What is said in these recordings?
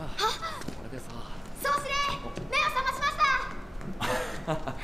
れでさ総司令目を覚ましました。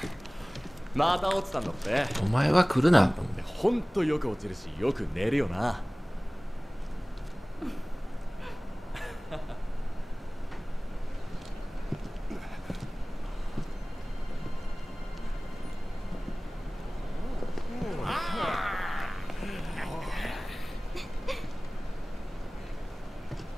また落ちたんだってお前は来るな。ほんとよく落ちるしよく寝るよな。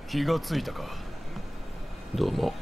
気がついたかどうも。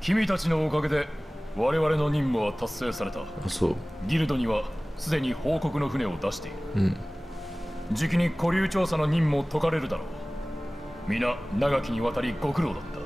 君たちのおかげで我々の任務は達成された。あそう。ギルドにはすでに報告の船を出している。うん。じきに古流調査の任務を解かれるだろう。皆長きにわたりご苦労だった。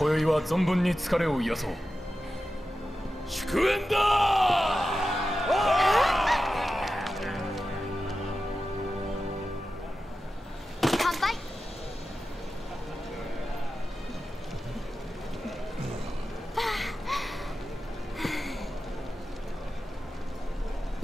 今宵は存分に疲れを癒そう。祝宴だ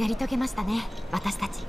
やり遂げましたね私たち。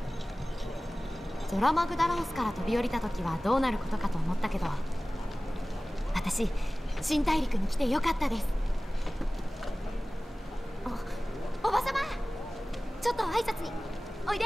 ゾラマグダラオスから飛び降りた時はどうなることかと思ったけど私新大陸に来てよかったです。おおばさまちょっと挨拶においで。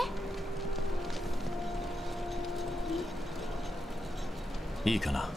いいかな？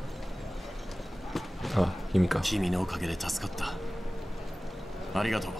あ君か。君のおかげで助かった。ありがとう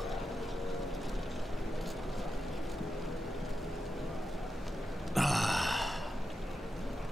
あ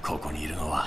あここにいるのは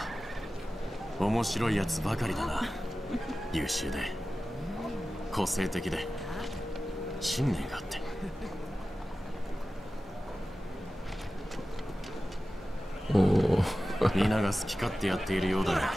面白いやつばかりだな。優秀で。個性的で。信念があって。おお皆が好き勝手やっているようだが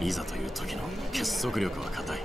いざという時の結束力は固い。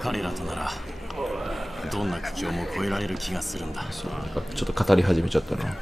彼らとならどんな苦境も越えられる気がするんだ。ちょっと語り始めちゃったな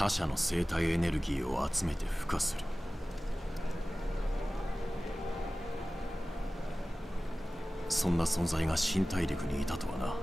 他者の生体エネルギーを集めて孵化する。そんな存在が新大陸にいたとはな。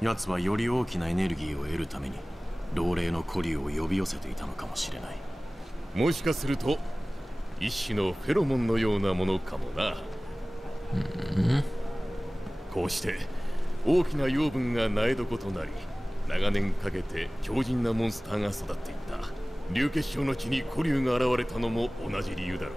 奴はより大きなエネルギーを得るために老齢の古竜を呼び寄せていたのかもしれない。もしかすると一種のフェロモンのようなものかもな。こうして大きな養分が苗床となり長年かけて強靭なモンスターが育っていった。流血症の地に古竜が現れたのも同じ理由だろ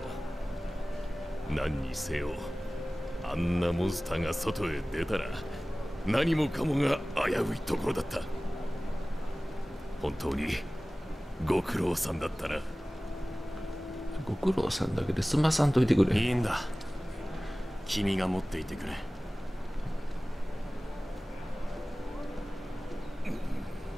う。何にせよあんなモンスターが外へ出たら何もかもが危ういところだった。本当にご苦労さんだったな。ご苦労さんだけで済まさんといてくれ。いいんだ。君が持っていてくれ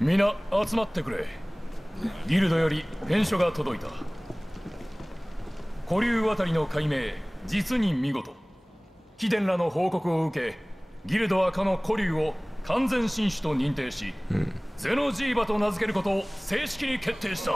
皆集まってくれ。ギルドより返書が届いた。古流渡りの解明実に見事。貴殿らの報告を受けギルドはかの古流を完全新種と認定し、ゼノジーバと名付けることを正式に決定した。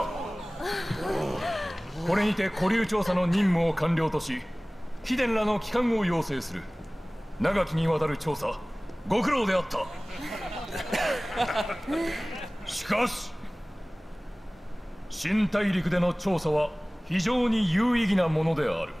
これにて古流調査の任務を完了とし貴殿らの帰還を要請する。長きにわたる調査ご苦労であった。しかし新大陸での調査は非常に有意義なものである。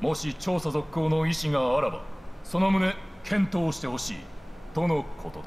もし調査続行の意思があらばその旨検討してほしい。とのことだ。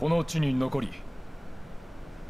この地に残り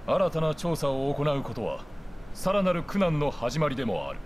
新たな調査を行うことはさらなる苦難の始まりでもある、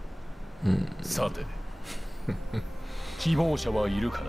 さて希望者はいるかな？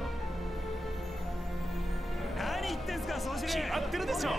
何言ってんすか総司令決まってるでしょ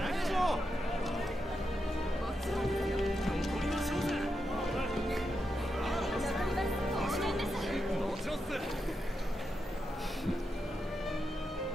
何でしょ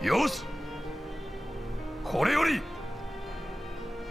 よし。これより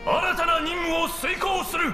新たな任務を遂行する。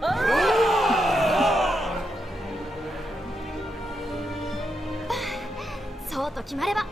そうと決まれば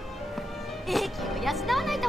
英気を養わないと。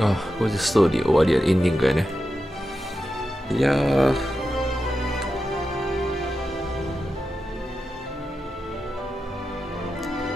あこれでストーリー終わりやエンディングやね。いやー。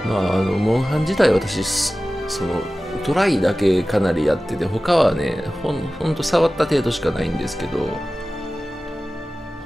まああのモンハン自体私そのトライだけかなりやってて他はねほんほんと触った程度しかないんですけど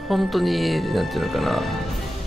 本当になんていうのかな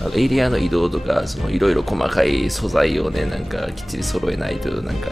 あのエリアの移動とかそのいろいろ細かい素材をねなんかきっちり揃えないとなんか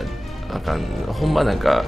あかんほんまなんか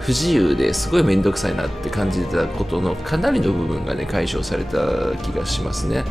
不自由ですごい面倒くさいなって感じてたことのかなりの部分がね解消された気がしますね。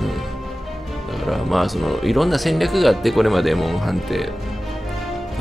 うん。だからまあそのいろんな戦略があってこれまでモンハンって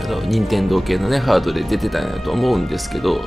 あの任天堂系のねハードで出てたんやと思うんですけど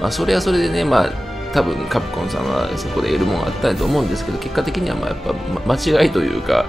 まあそれはそれでねまあ多分カプコンさんはそこで得るもんあったんやと思うんですけど結果的にはまあやっぱ間違いというか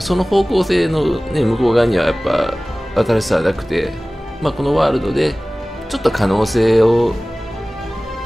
その方向性の、ね、向こう側にはやっぱ新しさはなくて、まあ、このワールドでちょっと可能性を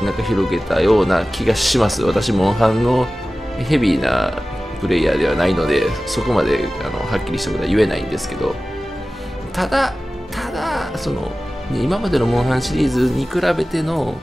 なんか広げたような気がします。私モンハンのヘビーなプレイヤーではないのでそこまであのはっきりしたことは言えないんですけどただその今までのモンハンシリーズに比べての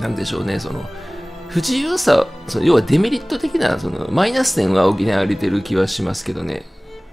なんでしょうねその不自由さその要はデメリット的なそのマイナス点は補われてる気はしますけどね。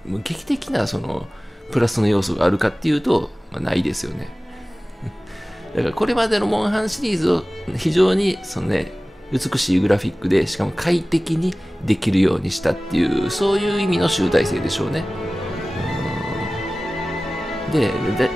もう劇的なそのプラスの要素があるかっていうと、まあ、ないですよね。だからこれまでのモンハンシリーズを非常にそのね美しいグラフィックでしかも快適にできるようにしたっていうそういう意味の集大成でしょうね。うんでで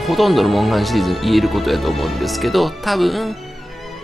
ほとんどのモンハンシリーズに言えることやと思うんですけど多分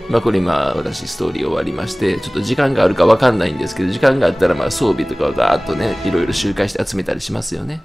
まあこれ今私ストーリー終わりましてちょっと時間があるかわかんないんですけど時間があったらまあ装備とかをガーッとねいろいろ周回して集めたりしますよね。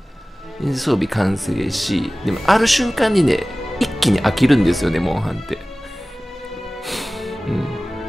で装備完成しでもある瞬間にね一気に飽きるんですよねモンハンって。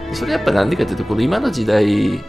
うん。それやっぱなんでかっていうとこの今の時代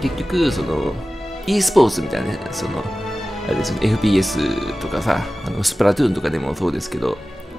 結局その e スポーツみたいなねそのあれですね FPS とかさあのスプラトゥーンとかでもそうですけど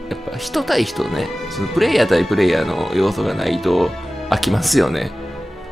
やっぱ人対人ねそのプレイヤー対プレイヤーの要素がないと飽きますよね。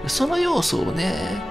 その要素をね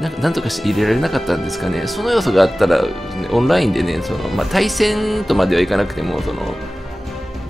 なんかなんとかして入れられなかったんですかね。その要素があったら、ねオンラインでねその、まあ、対戦とまではいかなくてもその、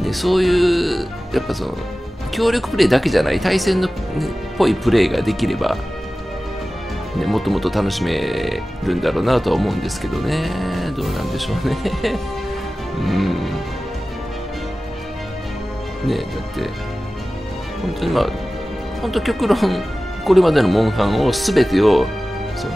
ね、そういうやっぱその協力プレイだけじゃない対戦の、ね、っぽいプレイができれば、ね、もっともっと楽しめるんだろうなとは思うんですけどね。どうなんでしょうね。うん。ねだって本当にまあ本当極論これまでのモンハンを全てをその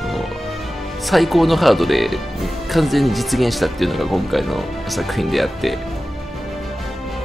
最高のハードで完全に実現したっていうのが今回の作品であって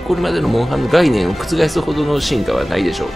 これまでのモンハンの概念を覆すほどの進化はないでしょう。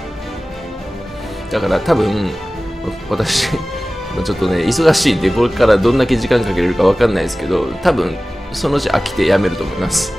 だから多分私ちょっとね忙しいんでこれからどんだけ時間かけれるか分かんないですけど多分そのうち飽きてやめると思います、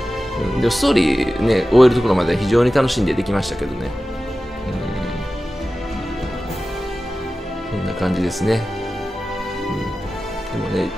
うん、でストーリーね終えるところまで非常に楽しんでできましたけどねこんな感じですね。うん、でもね、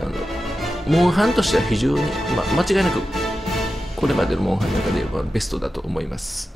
あの、モンハンとしては非常に、ま、間違いなく、これまでのモンハンの中ではベストだと思います。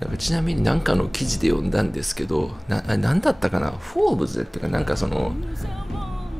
なんかちなみに何かの記事で読んだんですけど、な、何だったかな？フォーブズったかなんかその、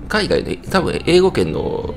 海外で、多分英語圏の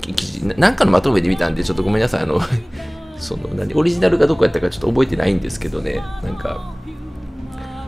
記事、ななんかのまとめで見たんで、ちょっとごめんなさい、あの、その、何、オリジナルがどこやったかちょっと覚えてないんですけどね、なんか、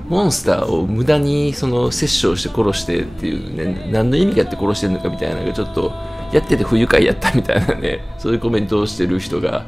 モンスターを無駄にその殺生して殺してっていうね、何の意味があって殺してるのかみたいなのがちょっとやってて不愉快やったみたいなね、そういうコメントをしてる人が、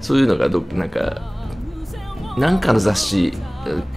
そういうのがどなんか、なんかの雑誌、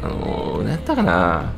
あのー、何やったかな、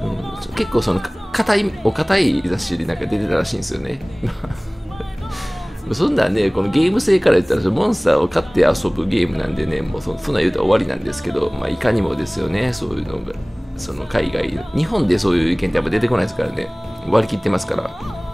うん、結構その、硬い、お堅い雑誌でなんか出てたらしいんですよね。そんなんね、このゲーム性から言ったら、モンスターを飼って遊ぶゲームなんでね、もうそそんな言うと終わりなんですけど、まあ、いかにもですよね、そういうのが、その海外、日本でそういう意見ってやっぱ出てこないですからね、割り切ってますから、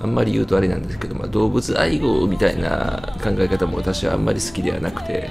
あんまり言うとあれなんですけど、まあ、動物愛護みたいな考え方も私はあんまり好きではなくて、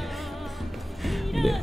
で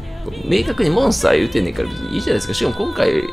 明確にモンスター言うてんねんから別にいいじゃないですか。しかも今回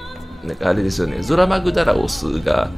なんかあれですよね。ゾラマグダラオスが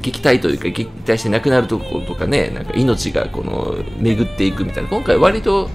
撃退というか撃退して亡くなるところとかねなんか命がこの巡っていくみたいな。今回割と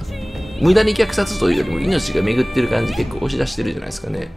無駄に虐殺というよりも命が巡ってる感じ結構押し出してるじゃないですかね。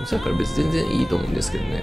うんそやから別に全然いいと思うんですけどね。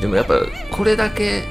でもやっぱこれだけ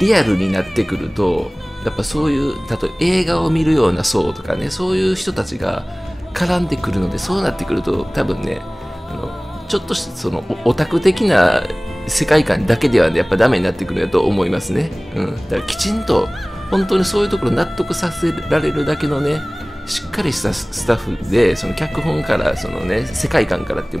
リアルになってくるとやっぱそういう例えば映画を見るような層とかねそういう人たちが絡んでくるのでそうなってくると多分ねあのちょっとしたそのオタク的な世界観だけではやっぱダメになってくるやと思いますね、うん、だからきちんと本当にそういうところ納得させられるだけのねしっかりしたスタッフでその脚本からそのね世界観からってい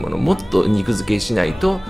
うものをもっと肉付けしないと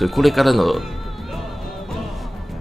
それこれからの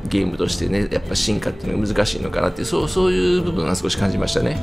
ゲームとしてねやっぱ進化っていうのが難しいのかなってそうそういう部分は少し感じましたね。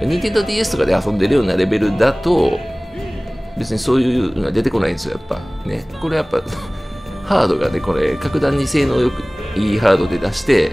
うん。NintendoDS とかで遊んでるようなレベルだと別にそういうのは出てこないんですよやっぱね。これやっぱハードがねこれ格段に性能よくいいハードで出して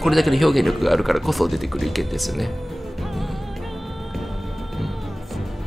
これだけの表現力があるからこそ出てくる意見ですよね、うん。うん。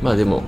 まあでも、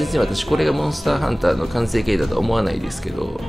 うん、全然私これがモンスターハンターの完成形だとは思わないですけど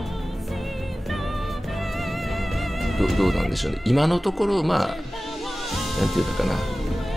どうなんでしょうね。今のところまあなんていうのかな。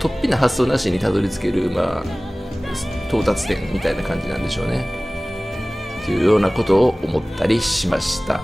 突飛な発想なしにたどり着けるまあ到達点みたいな感じなんでしょうね。っていうようなことを思ったりしました。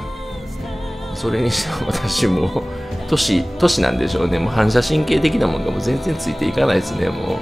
それにしても私も年年なんでしょうね。もう反射神経的なものがもう全然ついていかないですね。もう。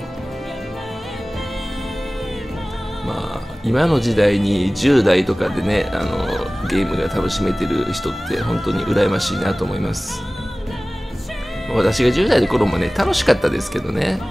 まあ今の時代に10代とかでねあのゲームが楽しめてる人って本当に羨ましいなと思います。私が10代の頃もね楽しかったですけどね、う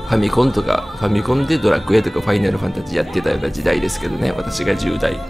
ん。ファミコンとかファミコンでドラクエとかファイナルファンタジーやってたような時代ですけどね私が10代の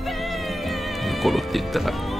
頃って言ったら。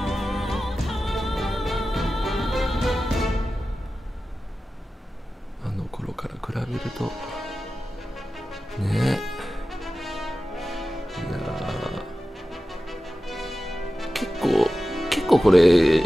これ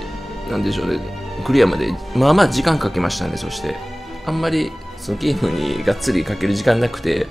なんでしょうね。クリアまでまあまあ時間かけましたねそして。あんまりそのゲームにがっつりかける時間なくて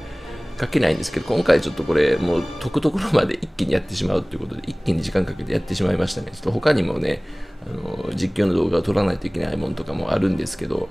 かけないんですけど今回ちょっとこれもう解くところまで一気にやってしまうということで一気に時間かけてやってしまいましたね。ちょっと他にもねあの実況の動画を撮らないといけないものとかもあるんですけど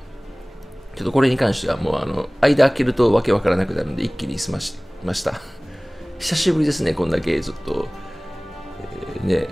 ちょっとこれに関してはもうあの間開けるとわけわからなくなるんで一気に済ましました。久しぶりですねこんだけちょっと、えーね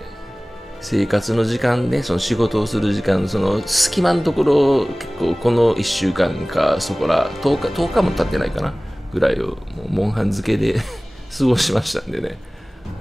生活の時間ねその仕事をする時間その隙間のところ結構この1週間かそこら10日 ,10 日も経ってないかなぐらいをもうモンハン漬けで 過ごしましたんでね、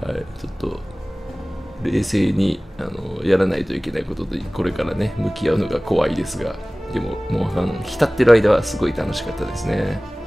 はい、ちょっと冷静にあのやらないといけないことでこれからね向き合うのが怖いですがでもモンハン浸ってる間はすごい楽しかったですね。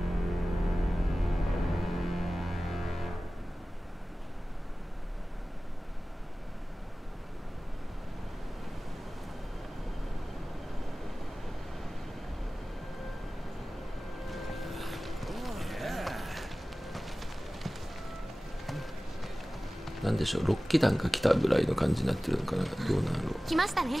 でしょう？6機団が来たぐらいの感じになってるのかな？どうなんだろう？来ましたね。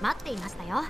待っていましたよ。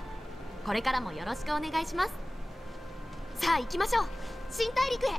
これからもよろしくお願いします。さあ行きましょう。新大陸へ。ん？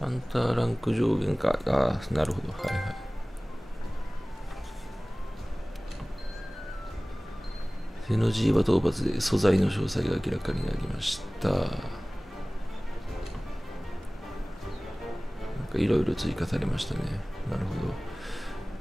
ハンターランク上限か。ああなるほど。はいはい。フェノジーバ討伐で素材の詳細が明らかになりました。かいろいろ追加されましたねなるほど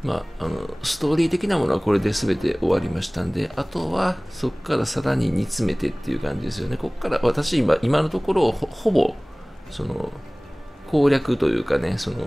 まあ、あのストーリー的なものはこれで全て終わりましたんで、あとはそこからさらに煮詰めてっていう感じですよね。ここから私今、今のところほほぼ、その、攻略というかね、その、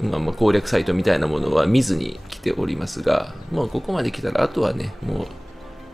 まあ、まあ攻略サイトみたいなものは見ずに来ておりますが、もうここまで来たら、あとはね、もう、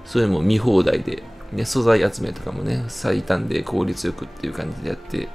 それも見放題で、ね、素材集めとかもね、最短で効率よくっていう感じでやって、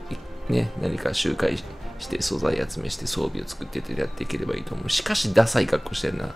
ね、何か周回して素材集めして装備を作っててやっていければいいと思う。しかし、ダサい格好してるな。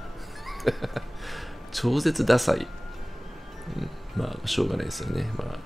超絶ダサい。まあ、しょうがないですよね。まあ、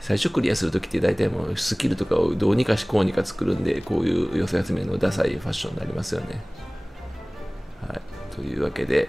最初クリアするときって大体もうスキルとかをどうにかしこうにか作るんで、こういう寄せ集めのダサいファッションになりますよね。はい。というわけで、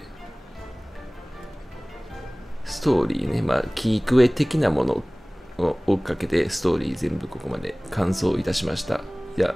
ストーリーね、まあ、キークエ的なものを追っかけて、ストーリー全部ここまで完走いたしました。いや、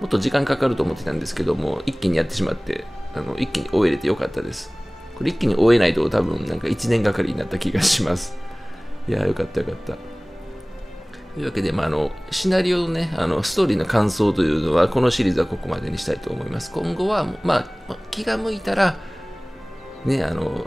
もっと時間かかると思ってたんですけども、一気にやってしまって、あの一気に終えれてよかったです。これ一気に終えないと多分なんか1年がかりになった気がします。いや、よかったよかった。というわけで、まあ、あのシナリオのね、あのストーリーの感想というのは、このシリーズはここまでにしたいと思います。今後は、まあ、気が向いたら、ね、あの、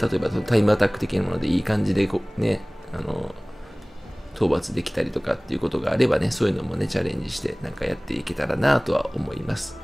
例えばタイムアタック的なものでいい感じでこ、ね、あの、討伐できたりとかっていうことがあればね、そういうのもね、チャレンジしてなんかやっていけたらなとは思います。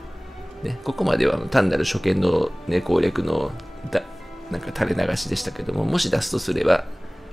ね、ここまでは単なる初見の、ね、攻略のだなんか垂れ流しでしたけども、もし出すとすれば、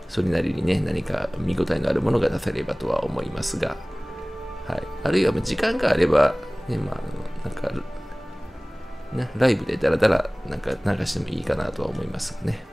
それなりにね、何か見応えのあるものが出せればとは思いますが、はい。あるいは時間があれば、ね、まあ、なんか、ね、ライブでダラダラなんか流してもいいかなとは思いますね。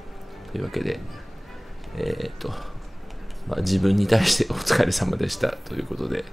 というわけで、えっ、ー、と、まあ、自分に対してお疲れ様でしたということで、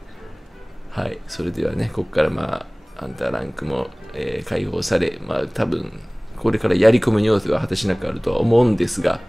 はい。それではね、ここからまあ、アンターランクも、えー、解放され、まあ多分、これからやり込む要素は果てしなくあるとは思うんですが、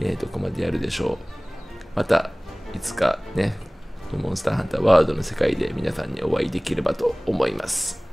えー、どこまでやるでしょう。また、いつかね、モンスターハンターワールドの世界で皆さんにお会いできればと思います。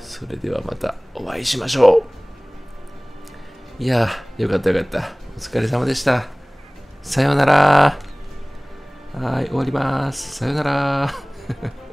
それではまたお会いしましょう。いやー、よかったよかった。お疲れ様でした。さようなら。はい、終わります。さようなら。